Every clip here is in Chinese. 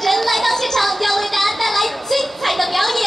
人来到现场，要为大家带来精彩的表演。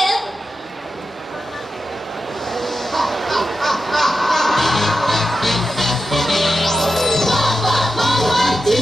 天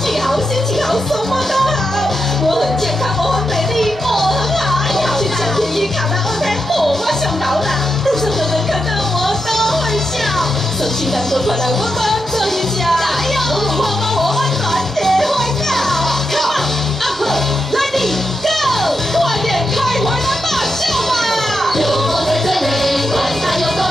气好，心情好，什么都好。我很健康，我很美丽，我很好。去，路上的人看到我都会笑。来我们。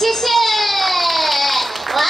谢谢。哇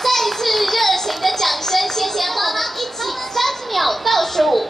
再一次热情的掌声谢谢我们一起三十秒倒数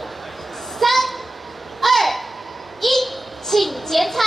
三二一请剪彩。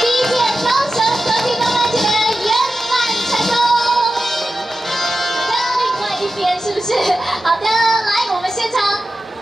第一届高雄国际动漫节圆满成功。好的另外一边是不是？好的来我们现场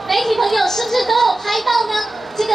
媒体朋友是不是都有拍到呢？这个